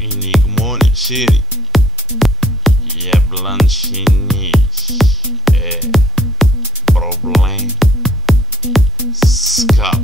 Enigmone a Yeah, é Blanchinese é Problem Scalp.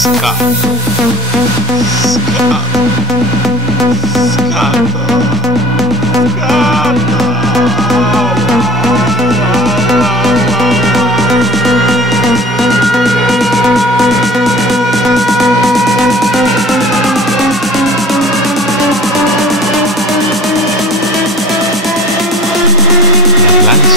Jeblan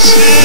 chinês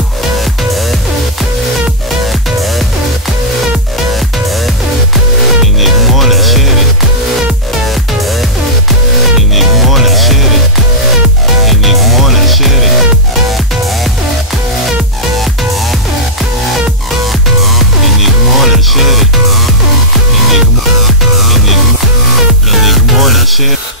Enigmo Enigmone City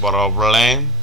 Problem